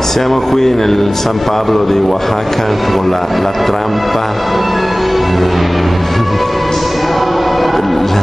Siamo qui nel San Pablo di Oaxaca con la, la trampa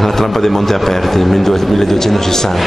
la trampa dei Monti Aperti nel 1260.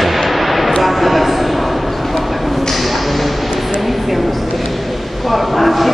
Formati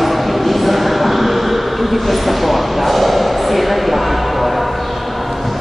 più di questa porta, Siena di cuore.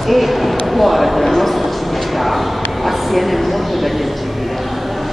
E il cuore della nostra città a Siena è molto ben leggibile.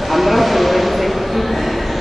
Ambrogio Lorenzetti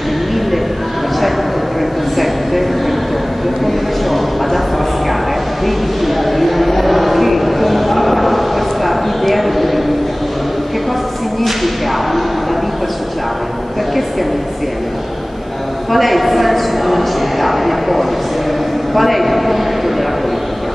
nel 1337 cominciò ad affrescare dei dipinti che condividono questa idea di politica. Che cosa significa la vita sociale? Perché stiamo insieme? Qual è il senso una città, una polis? Qual è il compito della politica?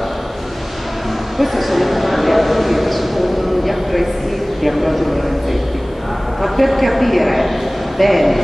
Queste sono le domande a cui rispondono gli affreschi di Ambrogio Lorenzetti. Ma per capire bene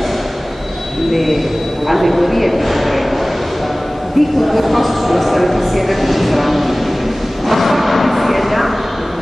le allegorie che vedremo, dico due cose sulla storia di Siena che ci saranno La storia di Siena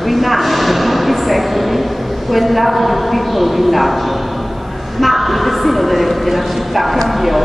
rimane per i secoli quella di un piccolo villaggio ma il destino delle, della città cambiò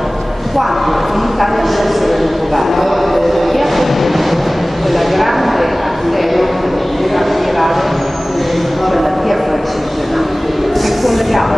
quando in Italia scelse il governo e ha quella grande da ammirare quella via francigena che collegava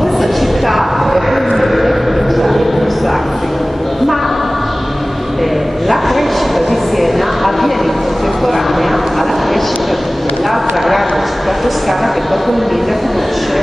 questa città provinciale ma eh, la crescita di Siena avviene in contemporanea alla crescita dell'altra grande città toscana che dopo il Mille conosce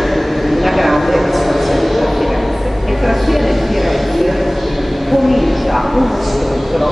una grande espansione da Firenze. E tra Siena e Firenze comincia uno scontro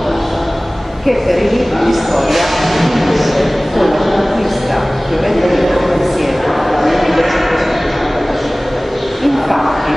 che per i libri di storia finisce con la conquista fiorentina di Siena nel 1557. Infatti,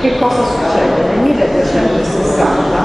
che cosa succede? Nel 1360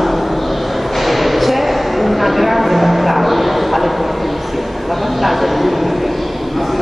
c'è una grande battaglia alle porte di Siena, la battaglia di Liga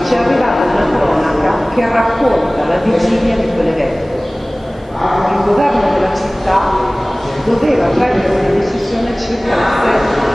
ci è arrivata una cronaca che racconta la vigilia di quell'evento. Il governo della città doveva prendere una decisione circa la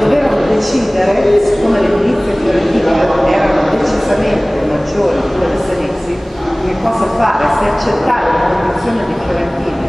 Dovevano decidere, siccome le milizie fiorentine erano decisamente maggiori di quelle senesi, che cosa fare, se accettare la condizione di fiorentine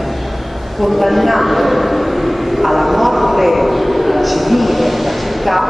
condannando alla morte civile la città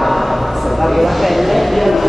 salvando la pelle, o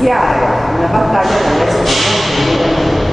rischiare una battaglia dall'essere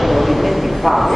probabilmente in fase.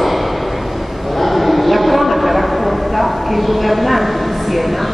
La cronaca racconta che i governanti di Siena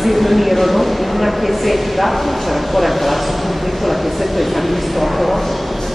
si riunirono in una chiesetta, c'era ancora il palazzo pubblico, la chiesetta di San Cristoforo,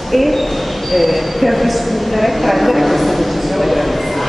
e eh, per discutere prendere questa decisione gravissima.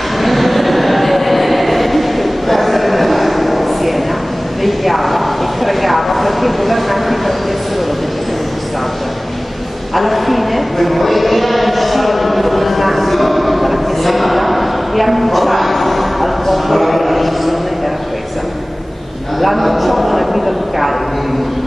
Siena vegliava e pregava perché i governanti prendessero la. Alla fine uscirono i governanti dalla chiesetta e annunciarono al popolo che la decisione era presa. L'annunciò una guida locale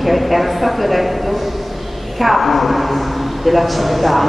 che era stato eletto capo della città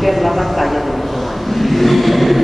per la battaglia del domani.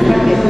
Perché si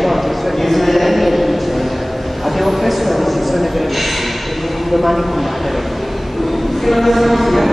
rivolge ai suoi consiglieri e dice abbiamo preso una decisione brevissima domani combatteremo.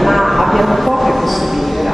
Ma abbiamo poche possibilità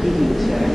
di vincere,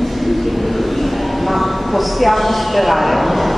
ma possiamo sperare.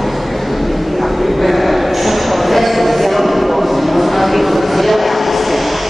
Perciò adesso vediamo un po' che consideriamo sempre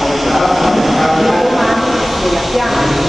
alla domani che abbiamo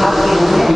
avvenne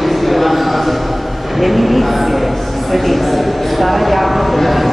le milizie senesi sbaragliarono con la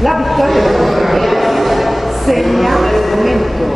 la vittoria del Corriere segna il momento,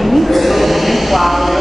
l'inizio nel quale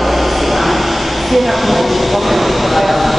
Siena conosce proprio il governo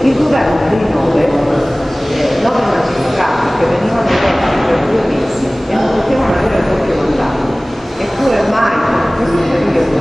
il governo dei nove, eh, nove magistrati che venivano eletti per due mesi e non potevano avere il doppio mandato Eppure mai in questo periodo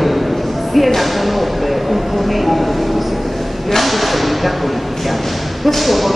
Siena conobbe un momento di grande stabilità politica.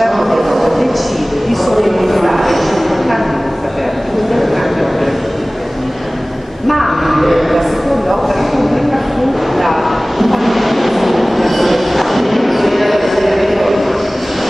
Governo decide di solennizzare i importanti fratelli con delle grandi opere pubbliche. Ma la seconda opera pubblica fu la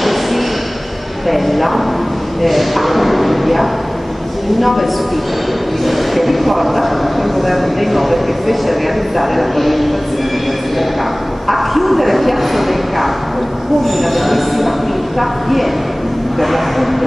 così bella eh, accomuna nove spicchi che ricorda quel governo dei nove che fece realizzare la colonizzazione del campo. A chiudere Piazza del Campo con una bellissima quinta viene per l'appunto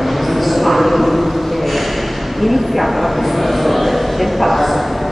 eh, iniziata la costruzione del palazzo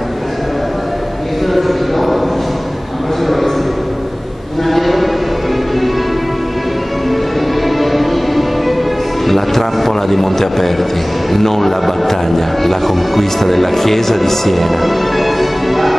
La trappola di Monte Aperti, non la battaglia, la conquista della chiesa di Siena.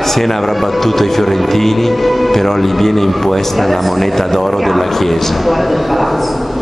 Siena avrà battuto i fiorentini, però gli viene imposta la moneta d'oro della chiesa.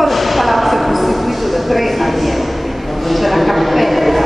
Del palazzo. Il del palazzo è costituito da tre ambienti. C'è la cappella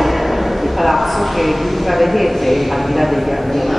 di palazzo che intravedete al di là degli armeni,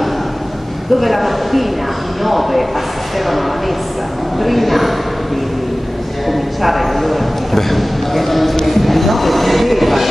dove la mattina i nove assistevano alla messa prima di cominciare le loro attività. I nove vedevano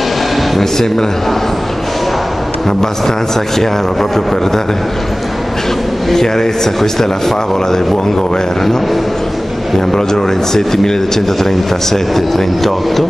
Mi sembra abbastanza chiaro proprio per dare chiarezza, questa è la favola del buon governo di Ambrogio Lorenzetti 1237-38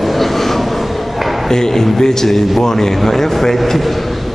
e invece dei buoni effetti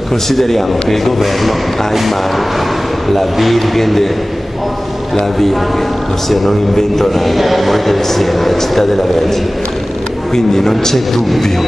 consideriamo che il governo ha in mano la Virgen de, la Virgen, ossia non invento nada, la moneta del Siena, la città della Vergine. Quindi non c'è dubbio,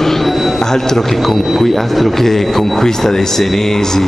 altro che, altro che conquista dei senesi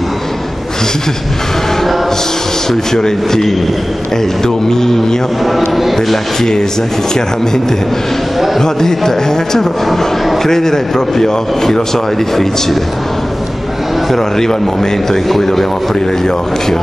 sui fiorentini, è il dominio della Chiesa che chiaramente l'ho detto, eh, cioè, credere ai propri occhi, lo so, è difficile, però arriva il momento in cui dobbiamo aprire gli occhi.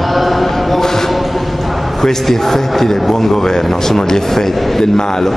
Questi effetti del buon governo sono gli effetti del malo,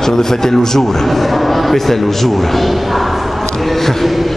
sono gli effetti dell'usura. Questa è l'usura.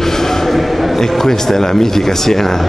E questa è la mitica Siena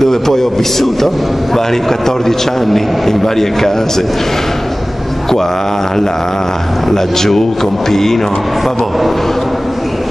dove poi ho vissuto vari 14 anni in varie case, qua, là, laggiù, con Pino, vabbè.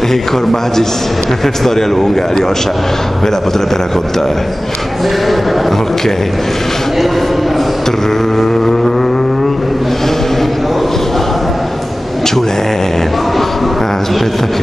E i Corbagis, storia lunga, Alyosha ve la potrebbe raccontare. Ok. Giulen. Ah, aspetta che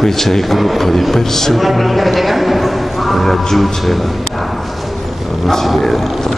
qui c'è il gruppo di persone. Laggiù c'è la... non si vede.